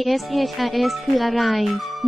ISHRS คืออะไร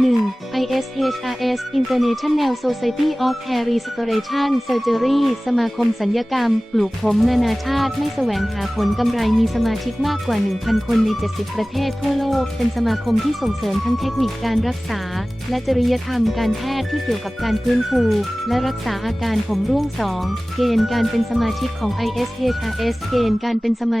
1. ISHRS International Society of Hair Restoration Surgery สมาคมสัญญกรรม ปลูกผมนานาชาติไม่แสวงหาผลกำไรมีสมาชิกมากกว่า 1,000 คนใน 70 ประเทศทั่วโลก เป็นสมาคมที่ส่งเสริมทั้งเทคนิคการรักษา และจริยธรรมการแพทย์ที่เกี่ยวกับการฟื้นฟู และรักษาอาการผมร่วง 2. เกณฑ์การเป็นสมาชิกของ ISHRS เกณฑ์การเป็นสมา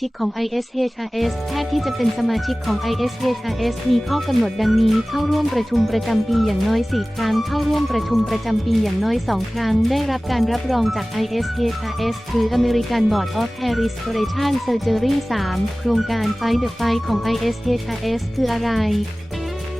ชิกของ ISHRS แพทย์ที่จะเป็นสมาชิกของ ISHRS มีข้อกำหนดดังนี้เข้าร่วมประชุมประจำปีอย่างน้อย 4 ครั้ง เข้าร่วมประชุมประจำปีอย่างน้อย 2 ครั้ง ได้รับการรับรองจาก ISHRS หรือ American Board of Hair Restoration Surgery 3. โครงการ Fight the Fight ของ ISHRS คืออะไร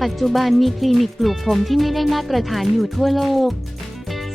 ปัจจุบันมีคลินิกปลูกผมที่ไม่ได้มาตรฐานอยู่ทั่วโลก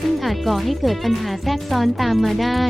ซึ่งอาจก่อให้เกิดปัญหาแทรกซ้อนตามมาได้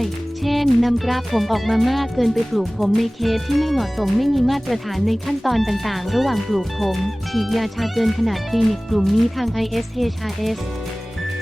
นำกราฟผมออกมามากเกินไปปลูกผมในเคสที่ไม่เหมาะสมไม่มีมาตรฐานในขั้นตอนต่างๆ ระหว่างปลูกผม ฉีดยาชาเกินขนาดคลินิกกลุ่มนี้ทาง ISHRS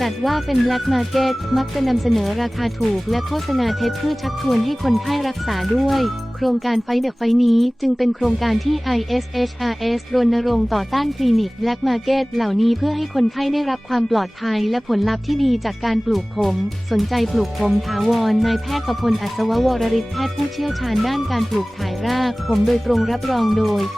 จัดว่าเป็น Black Market มักจะนำเสนอราคาถูกและโฆษณาเท็จเพื่อชักชวนให้คนไข้รักษาด้วย โครงการไฟเดอะไฟนี้จึงเป็นโครงการที่ ISHRS รณรงค์ต่อต้านคลินิก Black Market เหล่านี้เพื่อให้คนไข้ได้รับความปลอดภัยและผลลัพธ์ที่ดีจากการปลูกผม สนใจปลูกผมถาวรนายแพทย์ประพลอัศววรริศแพทย์ผู้เชี่ยวชาญด้านการปลูกถ่ายราก ผมโดยตรงรับรองโดย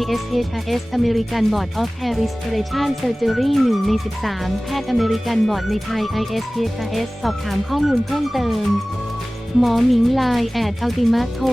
ISHRS American Board of Hair Restoration Surgery 1 ใน 13 แพทย์ American Board ในไทย ISHRS สอบถามข้อมูลเพิ่มเติม หมอหมิงไลน์แอดอัลติมาโทร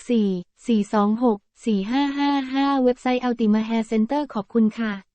064 426 4555 เว็บไซต์อัลติมาแฮร์เซ็นเตอร์ขอบคุณค่ะ